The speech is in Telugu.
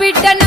బిడ్డ